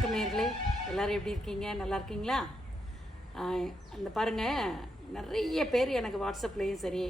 வணக்கம் நேர்களே. எல்லாரும் எப்படி இருக்கீங்க? நல்லா இருக்கீங்களா? இந்த பாருங்கள் நிறைய பேர் எனக்கு வாட்ஸ்அப்லேயும் சரி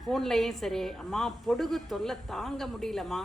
ஃபோன்லேயும் சரி அம்மா பொடுகு தொல்லை தாங்க முடியலம்மா.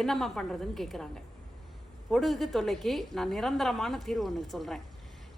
என்னம்மா பண்ணுறதுன்னு கேட்குறாங்க பொடுகு தொல்லைக்கு நான் நிரந்தரமான தீர்வு ஒன்று சொல்கிறேன்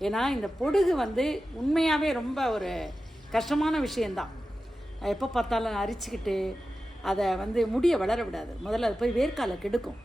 ஏன்னா இந்த பொடுகு வந்து உண்மையாகவே ரொம்ப ஒரு கஷ்டமான விஷயந்தான் எப்போ பார்த்தாலும் அரிச்சுக்கிட்டு அதை வந்து முடிய வளர விடாது முதல்ல அது போய் வேர்க்காலை கெடுக்கும்.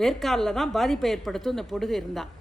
வேர்க்காலில் தான் பாதிப்பை ஏற்படுத்தும் இந்த பொடுகு இருந்தால்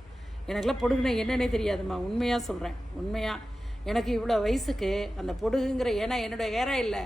எனக்குலாம் பொடுகுனா என்னன்னே தெரியாதும்மா. உண்மையாக சொல்கிறேன் உண்மையாக எனக்கு இவ்வளோ வயசுக்கு அந்த பொடுகுங்கிற ஏன்னா என்னோடய ஏரா இல்லை.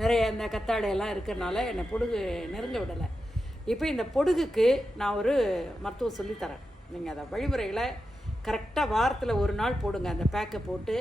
நிறைய இந்த கத்தாடையெல்லாம் இருக்கிறனால என்னை பொடுகு நெருங்க விடலை. இப்போ இந்த பொடுகுக்கு நான் ஒரு மருத்துவம் சொல்லித்தரேன். நீங்கள் அதை வழிமுறைகளை கரெக்டாக வாரத்தில் ஒரு நாள் போடுங்க. அந்த பேக்கை போட்டு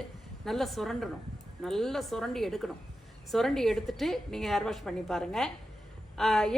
நல்லா சுரண்டணும். நல்லா சுரண்டி எடுக்கணும். சுரண்டி எடுத்துட்டு நீங்கள் ஹேர் வாஷ் பண்ணி பாருங்கள்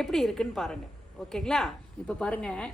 எப்படி இருக்குன்னு பாருங்கள் ஓகேங்களா? இப்போ பாருங்கள்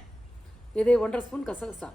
இது ஒன்றரை ஸ்பூன் கசகசா.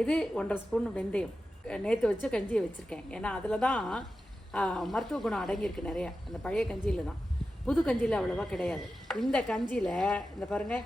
இது ஒன்றரை ஸ்பூன் வெந்தயம். நேற்று வச்ச கஞ்சியை வச்சுருக்கேன். ஏன்னா அதில் தான் மருத்துவ குணம் அடங்கியிருக்கு நிறையா. அந்த பழைய கஞ்சியில் தான் புது கஞ்சியில் அவ்வளோவா கிடையாது. இந்த கஞ்சியில் இந்த பாருங்கள்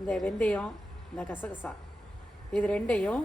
இந்த வெந்தயம் இந்த கசகசா இது ரெண்டையும்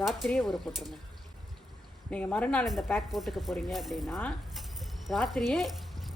ராத்திரியே ஊற போட்டுருங்க. நீங்கள் மறுநாள் இந்த பேக் போட்டுக்க போகிறீங்க அப்படின்னா ராத்திரியே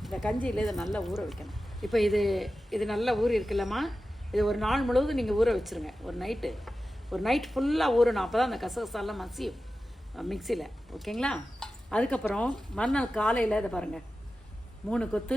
இந்த கஞ்சியில் இதை நல்லா ஊற வைக்கணும். இப்போ இது இது நல்லா ஊறி இருக்குல்லம்மா. இது ஒரு நாள் முழுவதும் நீங்கள் ஊற வச்சுருங்க. ஒரு நைட்டு ஒரு நைட் ஃபுல்லாக ஊறணும். அப்போ தான் அந்த கசகசாலாம் மசியும். மிக்சியில் ஓகேங்களா? அதுக்கப்புறம் மறுநாள் காலையில் இதை பாருங்கள் மூணு கொத்து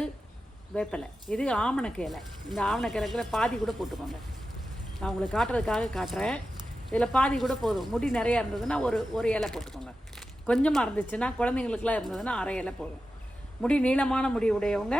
வேப்பிலை. இது ஆமணக்கு இலை. இந்த ஆமணக்கு இலைக்குள்ள பாதி கூட போட்டுக்கோங்க. நான் உங்களுக்கு காட்டுறதுக்காக காட்டுறேன். இதில் பாதி கூட போதும். முடி நிறையா இருந்ததுன்னா ஒரு ஒரு இலை போட்டுக்கோங்க. கொஞ்சமாக இருந்துச்சுன்னா குழந்தைங்களுக்குலாம் இருந்ததுன்னா அரை இலை போதும். முடி நீளமான முடி உடையவங்க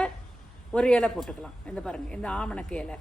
ஒரு இலை போட்டுக்கலாம். இந்த பாருங்கள் இந்த ஆமணக்கு இலை.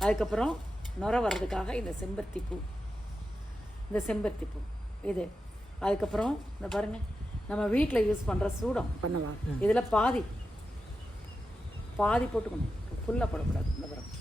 அதுக்கப்புறம் நுர வர்றதுக்காக இந்த செம்பருத்தி பூ. இந்த செம்பருத்தி பூ. இது. அதுக்கப்புறம் இந்த பாருங்கள் நம்ம வீட்டில் யூஸ் பண்ணுற சூடம். பண்ணலாம் இதில் பாதி. பாதி போட்டுக்கணும். ஃபுல்லாக போடக்கூடாது இந்த பாருங்க.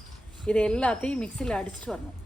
இதை எல்லாத்தையும் மிக்சியில் அடிச்சுட்டு வரணும்.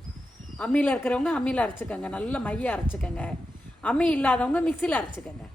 அம்மியில் இருக்கிறவங்க அம்மியில் அரைச்சிக்கோங்க. நல்ல மைய அரைச்சிக்கோங்க. அம்மி இல்லாதவங்க மிக்சியில் அரைச்சிக்கோங்க.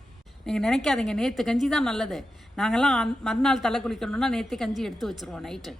நீங்கள் நினைக்காதீங்க. நேற்று கஞ்சி தான் நல்லது. நாங்கள்லாம் அந்- மறுநாள் தலை குளிக்கணும்னா நேற்று கஞ்சி எடுத்து வச்சுருவோம் நைட்டு.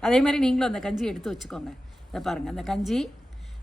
அதே மாதிரி நீங்களும் அந்த கஞ்சி எடுத்து வச்சுக்கோங்க. இதை பாருங்கள் அந்த கஞ்சி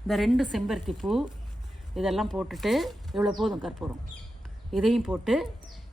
இந்த ரெண்டு செம்பருத்தி பூ இதெல்லாம் போட்டுட்டு இவ்வளோ போதும் கற்பூரம். இதையும் போட்டு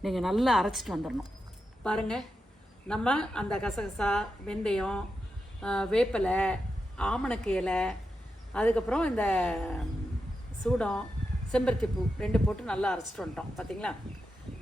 நீங்கள் நல்லா அரைச்சிட்டு வந்துடணும் பாருங்கள் நம்ம அந்த கசகசா வெந்தயம் வேப்பலை வேப்பிலை ஆமணக்கு இலை அதுக்கப்புறம் இந்த சூடம் செம்பருத்தி பூ ரெண்டு போட்டு நல்லா அரைச்சிட்டு வந்துட்டோம். பார்த்தீங்களா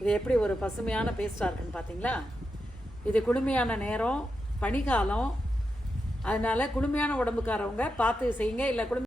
இது எப்படி ஒரு பசுமையான பேஸ்ட்டாக இருக்குன்னு பார்த்தீங்களா இது குளுமையான நேரம் பனிக்காலம். அதனால் குளுமையான உடம்புக்காரவங்க பார்த்து செய்யுங்க இல்லை குளுமை